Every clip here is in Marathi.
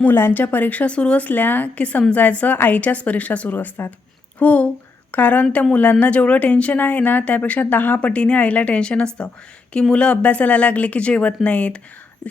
मुलांच्या परीक्षा सुरू असल्या की समजायचं आईच्याच परीक्षा सुरू असतात. हो कारण त्या मुलांना जेवढं टेन्शन आहे ना त्यापेक्षा दहा पटीने आईला टेन्शन असतं. की मुलं अभ्यासाला लागले की जेवत नाहीत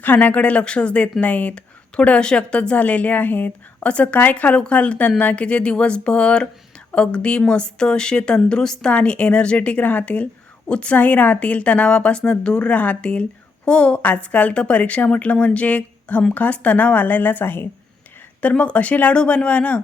खाण्याकडे लक्षच देत नाहीत थोडे अशक्तच झालेले आहेत. असं काय खालू खाल त्यांना की जे दिवसभर अगदी मस्त असे तंदुरुस्त आणि एनर्जेटिक राहतील उत्साही राहतील तणावापासून दूर राहतील. हो आजकाल तर परीक्षा म्हटलं म्हणजे हमखास तणाव आलेलाच आहे. तर मग असे लाडू बनवा ना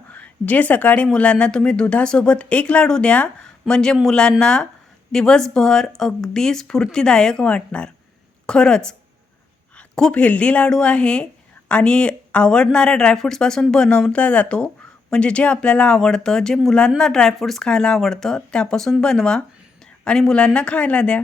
जे सकाळी मुलांना तुम्ही दुधासोबत एक लाडू द्या म्हणजे मुलांना दिवसभर अगदी स्फूर्तीदायक वाटणार. खरंच खूप हेल्दी लाडू आहे आणि आवडणाऱ्या ड्रायफ्रूट्सपासून बनवता जातो. म्हणजे जे आपल्याला आवडतं जे मुलांना ड्रायफ्रूट्स खायला आवडतं त्यापासून बनवा आणि मुलांना खायला द्या.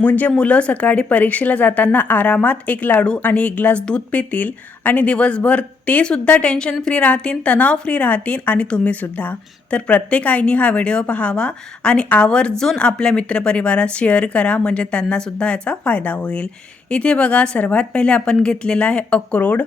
म्हणजे मुलं सकाळी परीक्षेला जाताना आरामात एक लाडू आणि एक ग्लास दूध पितील आणि दिवसभर ते सुद्धा टेन्शन फ्री राहतील तणाव फ्री राहतील आणि तुम्हीसुद्धा तर प्रत्येक आईने हा व्हिडिओ पाहावा आणि आवर्जून आपल्या मित्रपरिवारात शेअर करा म्हणजे त्यांनासुद्धा याचा फायदा होईल. इथे बघा सर्वात पहिले आपण घेतलेला आहे अक्रोड.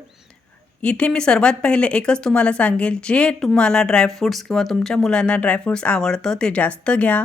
इथे मी सर्वात पहिले एकच तुम्हाला सांगेल जे तुम्हाला ड्रायफ्रूट्स किंवा तुमच्या मुलांना ड्रायफ्रूट्स आवडतं ते जास्त घ्या.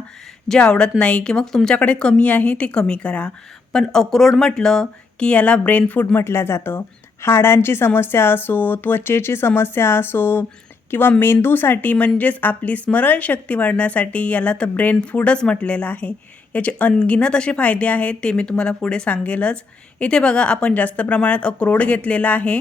जे आवडत नाही किंवा तुमच्याकडे कमी आहे ते कमी करा. पण अक्रोड म्हटलं की याला ब्रेन फूड म्हटलं जातं. हाडांची समस्या असो त्वचेची समस्या असो किंवा मेंदूसाठी म्हणजेच आपली स्मरणशक्ती वाढण्यासाठी याला तर ब्रेन फूडच म्हटलेलं आहे. याचे अनगिनत असे फायदे आहेत ते मी तुम्हाला पुढे सांगेलच. इथे बघा आपण जास्त प्रमाणात अक्रोड घेतलेला आहे.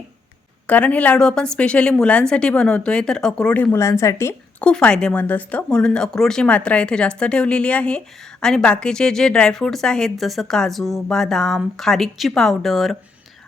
कारण हे लाडू आपण स्पेशली मुलांसाठी बनवतो आहे तर अक्रोड हे मुलांसाठी खूप फायदेमंद असतं. म्हणून अक्रोडची मात्रा इथे जास्त ठेवलेली आहे. आणि बाकीचे जे ड्रायफ्रूट्स आहेत जसं काजू बदाम खारीकची पावडर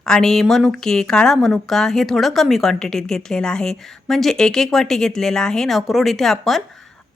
आणि मनुके काळा मनुका हे थोडं कमी क्वांटिटीत घेतलेलं आहे. म्हणजे एक एक वाटी घेतलेला आहे आणि अक्रोड इथे आपण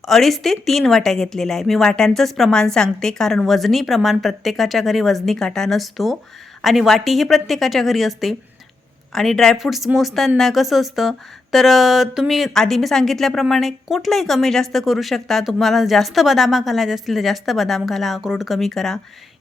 अडीच ते तीन वाट्या घेतलेल्या आहे. मी वाट्यांचंच प्रमाण सांगते कारण वजनी प्रमाण प्रत्येकाच्या घरी वजनी काटा नसतो. आणि वाटी ही प्रत्येकाच्या घरी असते. आणि ड्रायफ्रूट्स मोजताना कसं असतं? तर तुम्ही आधी मी सांगितल्याप्रमाणे कुठलंही कमी जास्त करू शकता. तुम्हाला जास्त बदामा घालायचे असतील तर जास्त बदाम घाला अक्रोड कमी करा.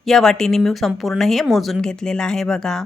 या वाटीने मी संपूर्ण हे मोजून घेतलेलं आहे बघा.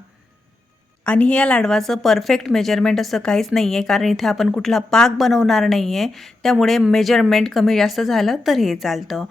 आणि या लाडवाचं परफेक्ट मेजरमेंट असं काहीच नाही आहे कारण इथे आपण कुठला पाक बनवणार नाही आहे त्यामुळे मेजरमेंट कमी जास्त झालं तर हे चालतं.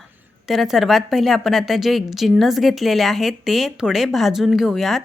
तर सर्वात पहिले आपण आता जे जिन्नस घेतलेले आहेत ते थोडे भाजून घेऊयात.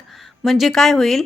म्हणजे काय होईल?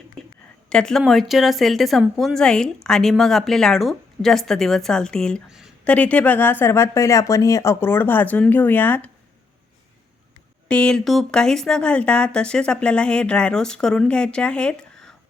त्यातलं मॉइश्चर असेल ते संपून जाईल आणि मग आपले लाडू जास्त दिवस चालतील. तर इथे बघा सर्वात पहिले आपण हे अक्रोड भाजून घेऊयात. तेल तूप काहीच न घालता तसेच आपल्याला हे ड्राय रोस्ट करून घ्यायचे आहेत.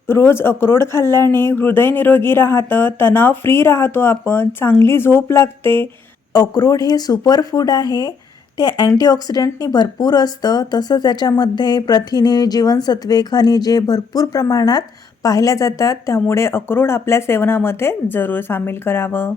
रोज अक्रोड खाल्ल्याने हृदय निरोगी राहतं तणाव फ्री राहतो आपण चांगली झोप लागते. अक्रोड हे सुपर फूड आहे. ते अँटीऑक्सिडंटनी भरपूर असतं. तसंच त्याच्यामध्ये प्रथिने जीवनसत्वे खनिजे भरपूर प्रमाणात पाहिल्या जातात त्यामुळे अक्रोड आपल्या सेवनामध्ये जरूर सामील करावं.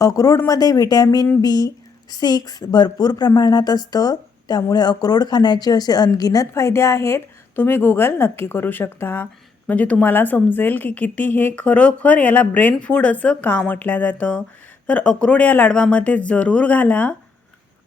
अक्रोडमध्ये व्हिटॅमिन बी सिक्स भरपूर प्रमाणात असतं. त्यामुळे अक्रोड खाण्याचे असे अनगिनत फायदे आहेत तुम्ही गुगल नक्की करू शकता. म्हणजे तुम्हाला समजेल की किती हे खरोखर याला ब्रेन फूड असं का म्हटलं जातं. तर अक्रोड या लाडवामध्ये जरूर घाला.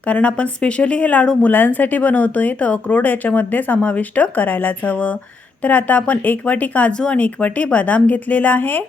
कारण आपण स्पेशली हे लाडू मुलांसाठी बनवतो आहे तर अक्रोड याच्यामध्ये समाविष्ट करायलाच हवं. तर आता आपण एक वाटी काजू आणि एक वाटी बदाम घेतलेला आहे.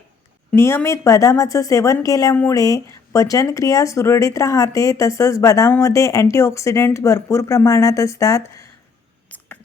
नियमित बदामाचं सेवन केल्यामुळे पचनक्रिया सुरळीत राहते तसंच बदामामध्ये अँटीऑक्सिडंट्स भरपूर प्रमाणात असतात.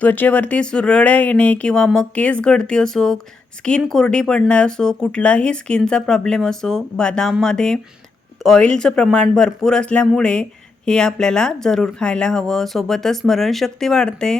त्वचेवरती सुरळ्या येणे किंवा मग केस गळती असो स्किन कोरडी पडणं असो कुठलाही स्किनचा प्रॉब्लेम असो बदाममध्ये ऑइलचं प्रमाण भरपूर असल्यामुळे हे आपल्याला जरूर खायला हवं. सोबतच स्मरणशक्ती वाढते.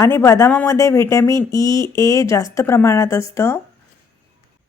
आणि बदामामध्ये व्हिटॅमिन ई ए जास्त प्रमाणात असतं.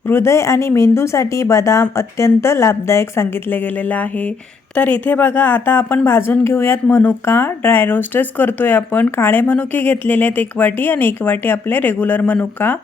हृदय आणि मेंदूसाठी बदाम अत्यंत लाभदायक सांगितले गेलेलं आहे. तर इथे बघा आता आपण भाजून घेऊयात मनुका. ड्राय रोस्टच करतोय आपण. काळे मनुके घेतलेले आहेत एक वाटी आणि एक वाटी आपले रेग्युलर मनुका.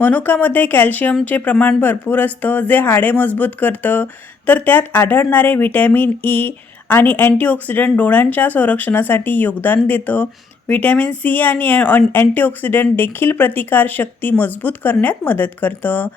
मनुकामध्ये कॅल्शियमचे प्रमाण भरपूर असतं जे हाडे मजबूत करतं. तर त्यात आढळणारे व्हिटॅमिन ई आणि अँटीऑक्सिडंट डोळ्यांच्या संरक्षणासाठी योगदान देतं. व्हिटॅमिन सी आणि अँटीऑक्सिडंट देखील प्रतिकारशक्ती मजबूत करण्यात मदत करतं.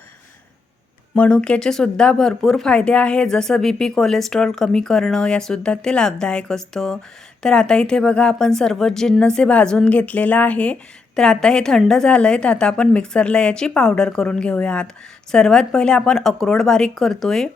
मनुक्याचे सुद्धा भरपूर फायदे आहेत. जसं बी पी कोलेस्ट्रॉल कमी करणं यासुद्धा ते लाभदायक असतं. तर आता इथे बघा आपण सर्व जिन्नसे भाजून घेतलेला आहे. तर आता हे थंड झालं आहे तर आता आपण मिक्सरला याची पावडर करून घेऊयात. सर्वात पहिले आपण अक्रोड बारीक करतो आहे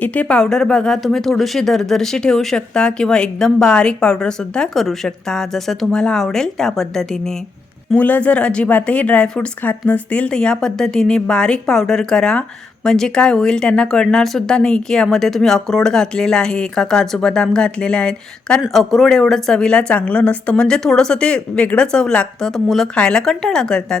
इथे पावडर बघा तुम्ही थोडीशी दरदरशी ठेवू शकता किंवा एकदम बारीक पावडरसुद्धा करू शकता जसं तुम्हाला आवडेल त्या पद्धतीने. मुलं जर अजिबातही ड्रायफ्रूट्स खात नसतील तर या पद्धतीने बारीक पावडर करा. म्हणजे काय होईल त्यांना कळणारसुद्धा नाही की यामध्ये तुम्ही अक्रोड घातलेला आहे का काजू बदाम घातलेले आहेत. कारण अक्रोड एवढं चवीला चांगलं नसतं. म्हणजे थोडंसं ते वेगळं चव लागतं तर मुलं खायला कंटाळा करतात.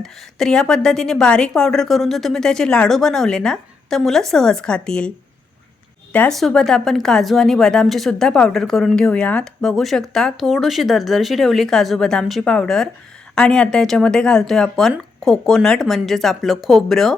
तर या पद्धतीने बारीक पावडर करून जर तुम्ही त्याचे लाडू बनवले ना तर मुलं सहज खातील. त्याचसोबत आपण काजू आणि बदामची सुद्धा पावडर करून घेऊयात. बघू शकता थोडीशी दरदरशी ठेवली काजू बदामची पावडर. आणि आता याच्यामध्ये घालतो आहे आपण कोकोनट म्हणजेच आपलं खोबरं.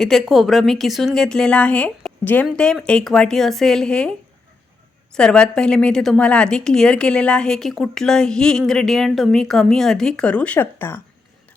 इथे खोबरं मी किसून घेतलेलं आहे. जेमतेम एक वाटी असेल हे. सर्वात पहिले मी इथे तुम्हाला आधी क्लिअर केलेलं आहे की कुठलंही इन्ग्रेडियंट तुम्ही कमी अधिक करू शकता.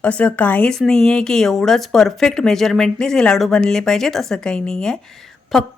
असं काहीच नाही आहे की एवढंच परफेक्ट मेजरमेंटनीच हे लाडू बनले पाहिजेत असं काही नाही आहे फक्त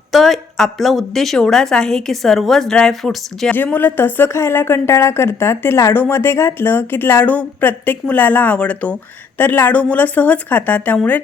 आपला उद्देश एवढाच आहे की सर्वच ड्रायफ्रूट्स जे जे मुलं तसं खायला कंटाळा करतात ते लाडूमध्ये घातलं की लाडू प्रत्येक मुलाला आवडतो. तर लाडू मुलं सहज खातात त्यामुळे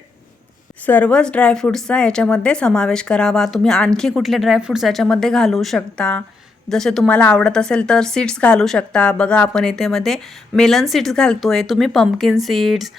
सर्वच ड्रायफ्रूट्सचा याच्यामध्ये समावेश करावा. तुम्ही आणखी कुठले ड्रायफ्रूट्स याच्यामध्ये घालू शकता? जसे तुम्हाला आवडत असेल तर सीड्स घालू शकता. बघा आपण येथेमध्ये मेलन सीड्स घालतो आहे तुम्ही पंपकिन सीड्स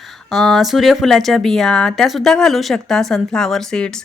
सूर्यफुलाच्या बिया त्यासुद्धा घालू शकता सनफ्लावर सीड्स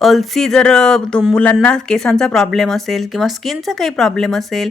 अल्सी जर मुलांना केसांचा प्रॉब्लेम असेल किंवा स्किनचा काही प्रॉब्लेम असेल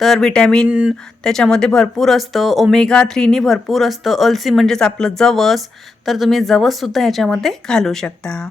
तर विटॅमिन त्याच्यामध्ये भरपूर असतं. ओमेगा थ्रीनी भरपूर असतं. अल्सी म्हणजेच आपलं जवस. तर तुम्ही जवससुद्धा ह्याच्यामध्ये घालू शकता.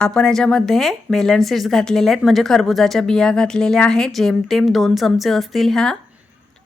आपण याच्यामध्ये मेलन सीड्स घातलेले आहेत. म्हणजे खरबुजाच्या बिया घातलेल्या आहेत. जेमतेम दोन चमचे असतील ह्या.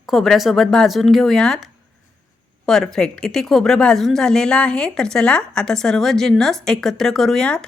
खोबऱ्यासोबत भाजून घेऊयात. परफेक्ट इथे खोबरं भाजून झालेलं आहे. तर चला आता सर्व जिन्नस एकत्र करूयात.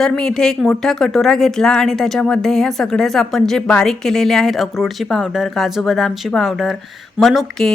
तर मी इथे एक मोठा कटोरा घेतला आणि त्याच्यामध्ये ह्या सगळेच आपण जे बारीक केलेले आहेत अक्रोडची पावडर काजू बदामची पावडर मनुके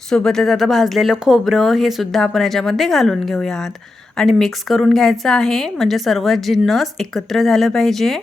सोबतच आता भाजलेलं खोबरं हे सुद्धा आपण याच्यामध्ये घालून घेऊयात. आणि मिक्स करून घ्यायचं आहे म्हणजे सर्व जिन्नस एकत्र झालं पाहिजे.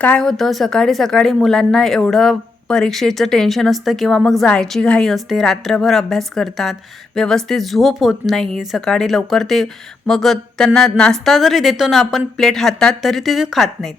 काय होतं सकाळी सकाळी मुलांना एवढं परीक्षेचं टेन्शन असतं किंवा मग जायची घाई असते रात्रभर अभ्यास करतात व्यवस्थित झोप होत नाही सकाळी लवकर ते मग त्यांना नाश्ता जरी देतो ना आपण प्लेट हातात तरी ते खात नाहीत.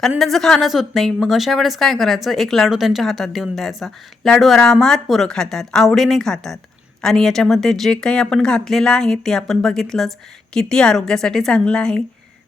कारण त्यांचं खाणंच होत नाही. मग अशा वेळेस काय करायचं? एक लाडू त्यांच्या हातात देऊन द्यायचा. लाडू आरामात पोरं खातात आवडीने खातात. आणि याच्यामध्ये जे काही आपण घातलेलं आहे ते आपण बघितलंच. किती आरोग्यासाठी चांगलं आहे.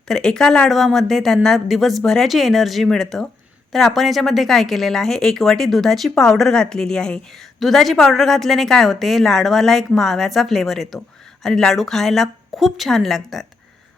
तर एका लाडवामध्ये त्यांना दिवसभराची एनर्जी मिळतं. तर आपण याच्यामध्ये काय केलेलं आहे? एक वाटी दुधाची पावडर घातलेली आहे. दुधाची पावडर घातल्याने काय होते? लाडवाला एक माव्याचा फ्लेवर येतो. आणि लाडू खायला खूप छान लागतात.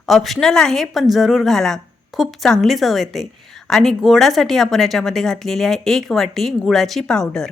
ऑप्शनल आहे पण जरूर घाला. खूप चांगली चव येते. आणि गोडासाठी आपण याच्यामध्ये घातलेली आहे एक वाटी गुळाची पावडर.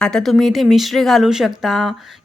आता तुम्ही इथे मिश्री घालू शकता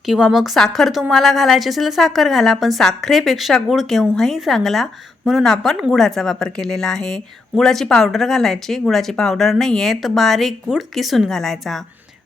किंवा मग साखर तुम्हाला घालायची असेल तर साखर घाला पण साखरेपेक्षा गुळ केव्हाही चांगला. म्हणून आपण गुळाचा वापर केलेला आहे. गुळाची पावडर घालायची. गुळाची पावडर नाही आहे तर बारीक गुळ किसून घालायचा.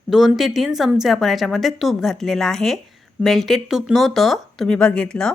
दोन ते तीन चमचे आपण याच्यामध्ये तूप घातलेलं आहे. मेल्टेड तूप नव्हतं तुम्ही बघितलं.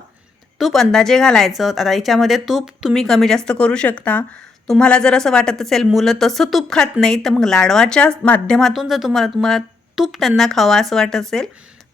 तूप अंदाजे घालायचं. आता याच्यामध्ये तूप तुम्ही कमी जास्त करू शकता. तुम्हाला जर असं वाटत असेल मुलं तसं तूप खात नाही तर मग लाडवाच्या माध्यमातून जर तुम्हाला तुम्हाला तूप त्यांना खावा असं वाटत असेल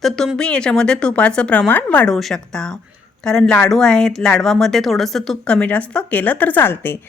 तर तुम्ही याच्यामध्ये तुपाचं प्रमाण वाढवू शकता. कारण लाडू आहेत लाडवामध्ये थोडंसं तूप कमी जास्त केलं तर चालते.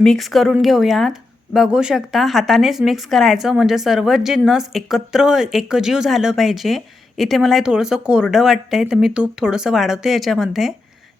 मिक्स करून घेऊयात. बघू शकता हातानेच मिक्स करायचं म्हणजे सर्वच जे नस एकत्र एकजीव झालं पाहिजे. इथे मला हे थोडंसं कोरडं वाटतं आहे तर मी तूप थोडंसं वाढवते याच्यामध्ये.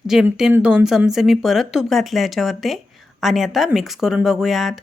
जेमतेम दोन चमचे मी परत तूप घातलं याच्यावरती. आणि आता मिक्स करून बघूयात.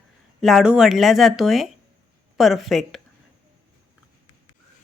लाडू वडला जातो आहे परफेक्ट.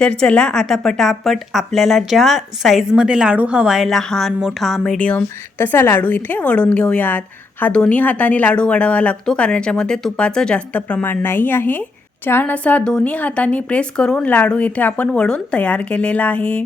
तर चला आता पटापट आपल्याला ज्या साईजमध्ये लाडू हवा आहे लहान मोठा मीडियम तसा लाडू इथे वडून घेऊयात. हा दोन्ही हाताने लाडू वडावा लागतो कारण याच्यामध्ये तुपाचं जास्त प्रमाण नाही आहे. छान असा दोन्ही हातांनी प्रेस करून लाडू इथे आपण वडून तयार केलेला आहे.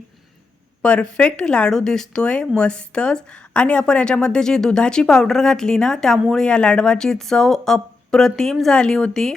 परफेक्ट लाडू दिसतोय मस्तच. आणि आपण याच्यामध्ये जी दुधाची पावडर घातली ना त्यामुळे या लाडवाची चव अप्रतिम झाली होती.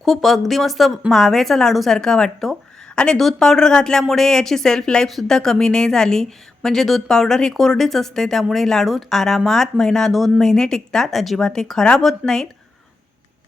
खूप अगदी मस्त माव्याचा लाडूसारखा वाटतो. आणि दूध पावडर घातल्यामुळे याची सेल्फ लाईफसुद्धा कमी नाही झाली. म्हणजे दूध पावडर ही कोरडीच असते त्यामुळे लाडू आरामात महिना दोन महिने टिकतात. अजिबात हे खराब होत नाहीत.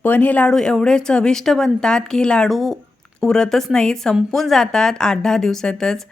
पण हे लाडू एवढे चविष्ट बनतात की हे लाडू उरतच नाहीत संपून जातात आठ दहा दिवसातच.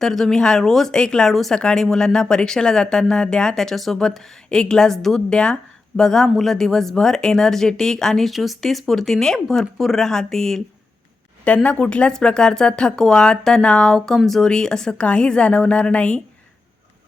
तर तुम्ही हा रोज एक लाडू सकाळी मुलांना परीक्षेला जाताना द्या त्याच्यासोबत एक ग्लास दूध द्या. बघा मुलं दिवसभर एनर्जेटिक आणि चुस्ती स्फूर्तीने भरपूर राहतील. त्यांना कुठल्याच प्रकारचा थकवा तणाव कमजोरी असं काही जाणवणार नाही.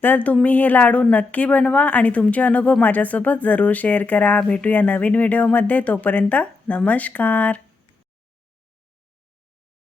तर तुम्ही हे लाडू नक्की बनवा आणि तुमचे अनुभव माझ्यासोबत जरूर शेअर करा. भेटूया नवीन व्हिडिओमध्ये. तोपर्यंत नमस्कार.